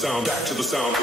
sound, back to the sound.